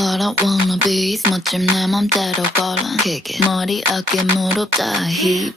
All I wanna be is 멋짐 내 맘대로 걸어 Kick it. 머리 어깨 무릎 다 힙해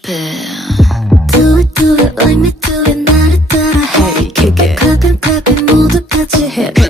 Do it do it like me do it 나를 따라해. Hey kick it clap and clap and 모두 같이 hip.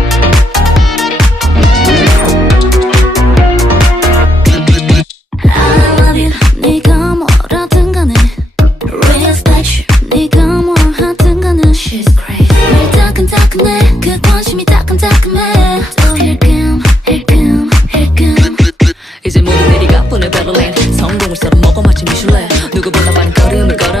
마블린 성공을 썰어먹어 마치 미슐랭 누구보다 빠른 걸음을 걸어.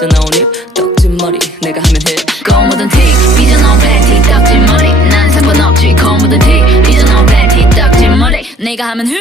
삐져나온 입 떡진 머리 내가 하면 힐 검은 티 삐져나온 팬티 떡진 머리. 난 상관없지. 코 묻은 티 삐져나온 팬티 떡진 머리 내가 하면 힐